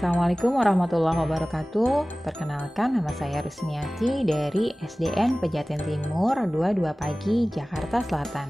Assalamualaikum warahmatullahi wabarakatuh. Perkenalkan nama saya Rusmiati dari SDN Pejaten Timur 22 Pagi, Jakarta Selatan.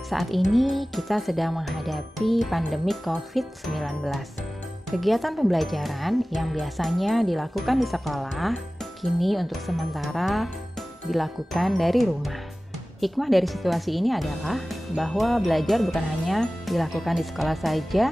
Saat ini kita sedang menghadapi pandemi COVID-19. Kegiatan pembelajaran yang biasanya dilakukan di sekolah kini untuk sementara dilakukan dari rumah. Hikmah dari situasi ini adalah bahwa belajar bukan hanya dilakukan di sekolah saja,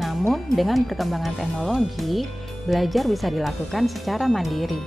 namun, dengan perkembangan teknologi, belajar bisa dilakukan secara mandiri,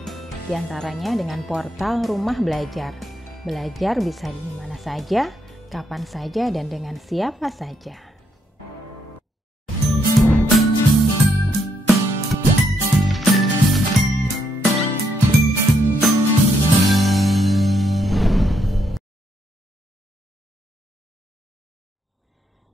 di antaranya dengan portal Rumah Belajar. Belajar bisa di mana saja, kapan saja, dan dengan siapa saja.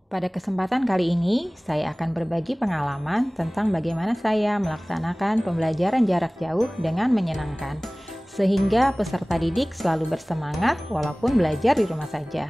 Pada kesempatan kali ini, saya akan berbagi pengalaman tentang bagaimana saya melaksanakan pembelajaran jarak jauh dengan menyenangkan, sehingga peserta didik selalu bersemangat walaupun belajar di rumah saja.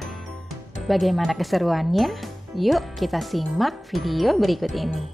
Bagaimana keseruannya? Yuk, kita simak video berikut ini.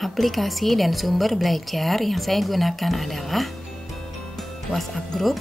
Aplikasi dan sumber belajar yang saya gunakan adalah WhatsApp Group,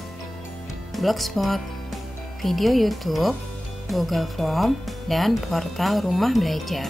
Blogspot, video YouTube, Google Form, dan portal Rumah Belajar.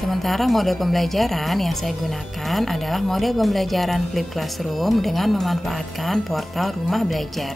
Sementara model pembelajaran yang saya gunakan adalah model pembelajaran Flip Classroom dengan memanfaatkan portal Rumah Belajar.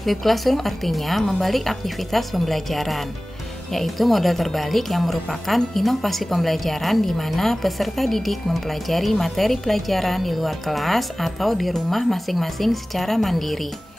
Flip Classroom artinya membalik aktivitas pembelajaran, yaitu model terbalik yang merupakan inovasi pembelajaran di mana peserta didik mempelajari materi pelajaran di luar kelas atau di rumah masing-masing secara mandiri.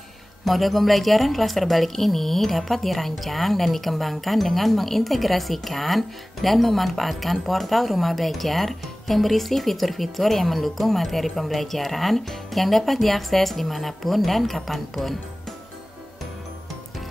Model pembelajaran kelas terbalik ini dapat dirancang dan dikembangkan dengan mengintegrasikan dan memanfaatkan portal rumah belajar yang berisi fitur-fitur yang mendukung materi pembelajaran yang dapat diakses di mana pun dan kapan pun.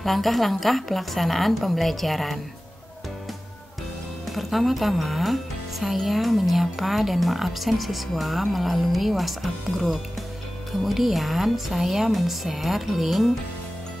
Langkah-langkah pelaksanaan pembelajaran Pertama-tama, saya menyapa dan mengabsen siswa melalui WhatsApp Group – Kemudian saya men-share link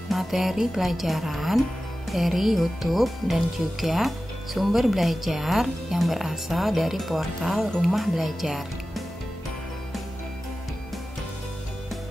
materi pelajaran dari YouTube dan juga sumber belajar yang berasal dari portal Rumah Belajar.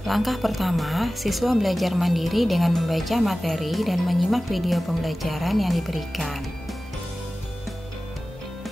Langkah pertama, siswa belajar mandiri dengan membaca materi dan menyimak video pembelajaran yang diberikan,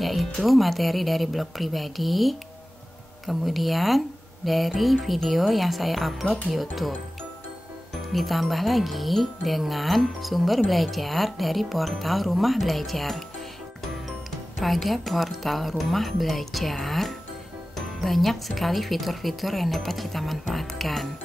yaitu materi dari blog pribadi, kemudian dari video yang saya upload di YouTube. Ditambah lagi dengan sumber belajar dari portal Rumah Belajar. Pada portal Rumah Belajar, banyak sekali fitur-fitur yang dapat kita manfaatkan.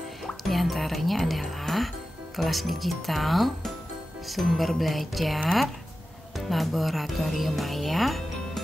Di antaranya adalah kelas digital, sumber belajar, laboratorium maya,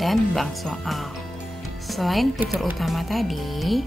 dan bank soal. Selain fitur utama tadi,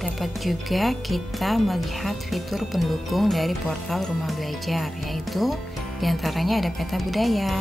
Dapat juga kita melihat fitur pendukung dari portal Rumah Belajar, yaitu di antaranya ada peta budaya,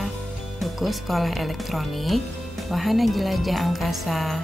buku sekolah elektronik, wahana jelajah angkasa,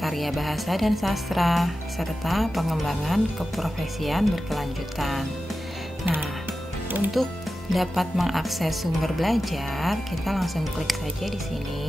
karya bahasa dan sastra, serta pengembangan keprofesian berkelanjutan. Nah, untuk dapat mengakses sumber belajar, kita langsung klik saja di sini.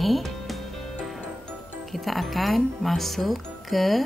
Kita akan masuk ke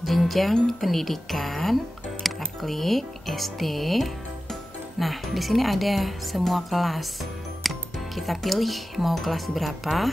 jenjang pendidikan kita klik SD nah di sini ada semua kelas. Kita pilih mau kelas berapa.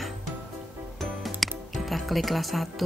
Kita klik kelas 1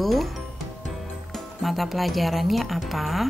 mata pelajarannya apa?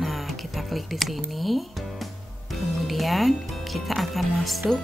Nah kita klik di sini. Kemudian kita akan masuk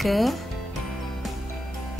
ke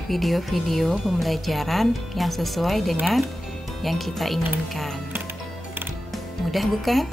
video-video pembelajaran yang sesuai dengan yang kita inginkan. Mudah bukan?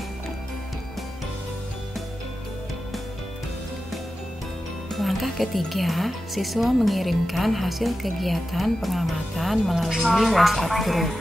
Langkah ketiga, siswa mengirimkan hasil kegiatan pengamatan melalui WhatsApp group.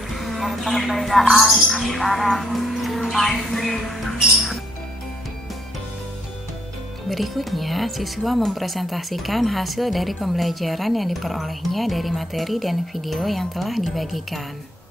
Berikutnya, siswa mempresentasikan hasil dari pembelajaran yang diperolehnya dari materi dan video yang telah dibagikan.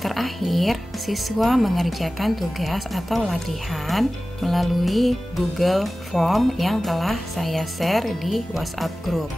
Terakhir, siswa mengerjakan tugas atau latihan melalui Google Form yang telah saya share di WhatsApp group.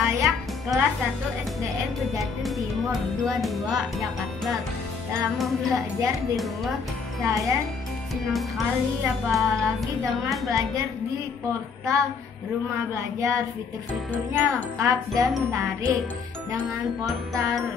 Saya kelas 1 SDN Pejaten Timur 22 Jakarta. Dalam belajar di rumah saya senang sekali apalagi dengan belajar di portal rumah belajar. Fitur-fiturnya lengkap dan menarik. Dengan portal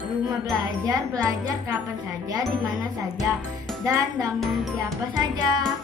rumah belajar belajar kapan saja di mana saja dan dengan siapa saja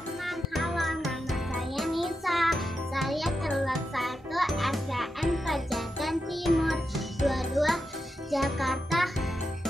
Jakarta.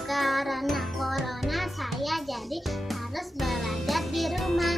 Karena corona saya jadi harus belajar di rumah.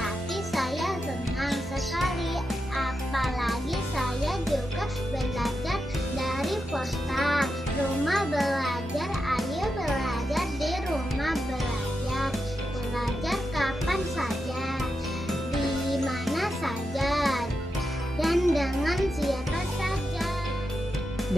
Tapi saya senang sekali. Apalagi saya juga belajar dari portal rumah belajar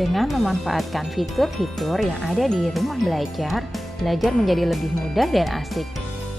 dengan memanfaatkan fitur-fitur yang ada di rumah belajar, belajar menjadi lebih mudah dan asik.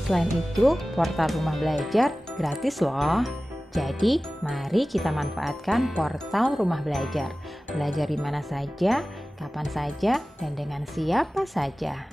Selain itu, portal rumah belajar gratis loh. Jadi, mari kita manfaatkan portal rumah belajar. Belajar di mana saja, kapan saja, dan dengan siapa saja.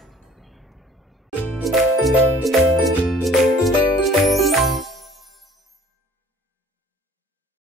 Thank you